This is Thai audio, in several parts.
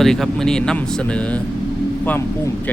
วัสดีครับมื่อนี้นำเสนอความภูมิใจ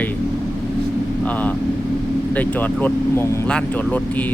ได้จอดรถมองล้านจอดรถที่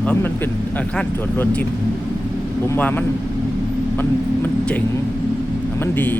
เออมันเป็นอาคารจอดรถที่ผมว่ามันมันมันเจ๋งมันดี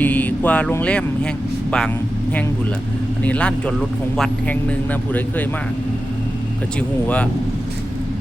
ดีกว่าโรงแรมแห่งบางแห่งบุญละอันนี้ล้านจอดรถของวัดแห่งหนึ่งนะผู้ใดเคยมากก็จิหูว่า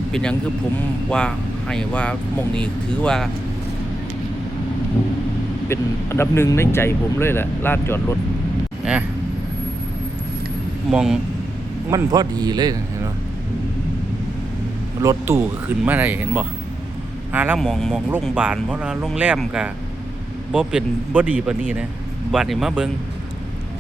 เป็นอย่างคือผมว่าให้ว่ามองนี้ถือว่า เป็นอันดับหนึ่งในใจผมเลยแหละลานจอดรถนะมองมันพอดีเลยเห็นบ่รถตู้ก็ขึ้นมาได้เห็นบ่หาแล้วมองมองโรงบาลเพราะว่าโรงแรมก็บ่เป็นบ่ดีปานนี้นะบาดนี้มาเบิง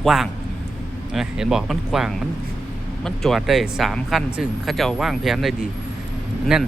กว้างนะเห็นบ่มันกว้างมัน มันจอดได้สามคันซึ่งเขาเจ้าว่างแผนได้ดีนั่น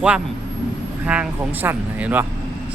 ความห่างของสั้นเห็นบ่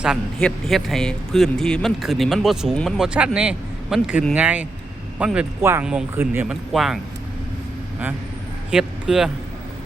สั้นเฮ็ดเฮ็ดให้พื้นที่มันขึ้นนี่มันบ่สูงมันบ่ชันนี่มันขึ้นง่ายมันเป็นกว้างมองขึ้นเนี่ยมันกว้างนะเฮ็ดเพื่อ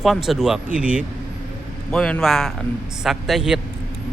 ความสะดวกอีหลีบ่แม่นว่าอันสักแต่เฮ็ด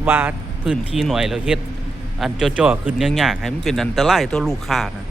ว่าพื้นที่หน่อยแล้วเฮ็ดอันจ่อๆขึ้นยากๆให้มันเป็นอันตรายต่อลูกค้านะ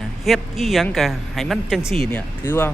นะเฮ็ดอีหยังก็ให้มันจังซี่เนี่ยถือว่า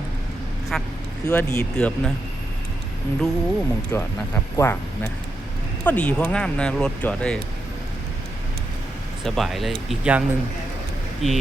คักคือว่าดีเตือบนะดูมองจอดนะครับกว้างนะ อดีพองามนะ รถจอดได้ สบายเลยอีกอย่างหนึ่งที่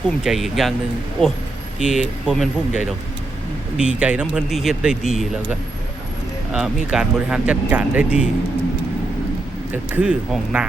ภูมิใจอีกอย่างหนึ่งโอ้ที่โบแมนภูมิใจดอก ดีใจน้ำเพิ่นที่เฮ็ดได้ดีแล้วก็มีการบริหารจัดการได้ดี ก็คือห้องน้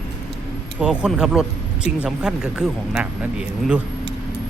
ำพอคนขับรถสิ่งสำคัญก็คือห้องน้ำนั่นเองมึงดู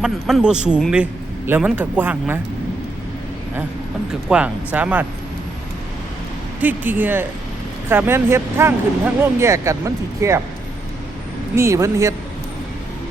มันมันโบสูงดิแล้วมันก็กว้างนะนะมันก็กว้างสามารถ ที่จริงอะขาแม่นเฮ็ดทางขึ้นทางลงแยกกันมันสิแคบ นี่เพิ่นเฮ็ด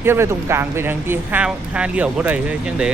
เฮ็ดไว้ตรงกลางเป็นอย่างที่ห้าห้าเลี้ยวบ่ได้เฮ้ยจังได๋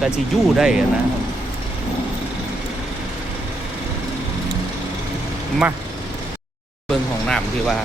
ก็สิอยู่ได้นะมาเบิ่งห้องน้ำที่ว่า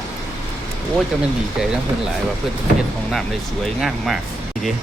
โอ้จะมันดีใจนะเพิ่นหลายว่าเพิ่นเฮ็ดห้องน้ำได้สวยงามมากนี่เด้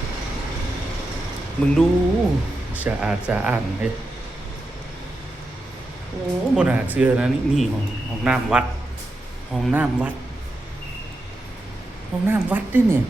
มึงดูสะอาดสะอ้านเฮ้ โอ้บนหาเชื่อนะนี่นี่ห้องห้องน้ำวัดห้องน้ำวัดห้องน้ำวัดด้วยเนี่ย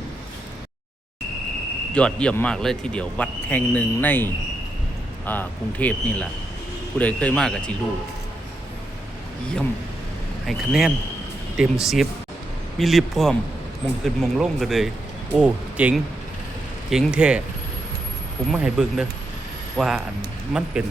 ยอดเยี่ยมมากเลยทีเดียววัดแห่งหนึ่งในอ่ากรุงเทพนี่แหละผู้ใดเคยมากกับจิรูเยี่ยมให้คะแนน เต็มสิบมีลิฟต์พร้อมมองขึ้นมองลงกันเลย โอ้ เจ๋ง เจ๋งแท้ผมมาให้เบิ่งเด้อว่ามันเป็น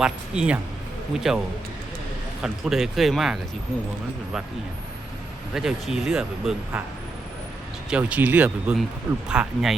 วัดอีหยังผู้เจ้าขันผู้ใดเคยมากกับสิฮู้ว่ามันเป็นวัดอีหยังก็เจ้าขี่เรือไปเบิงพระเจ้าขี่เรือไปเบิงพระใหญ่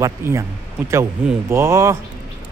วัดอีหยังผู้เจ้าฮู้บ่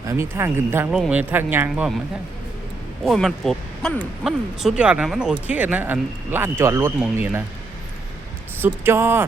อ่ามีทางขึ้นทางลงไหมทางยางบ่มันโอ้ยมันปบมันมันสุดยอดนะมันโอเคนะอันล้านจอดรถมองนี้นะ สุดยอด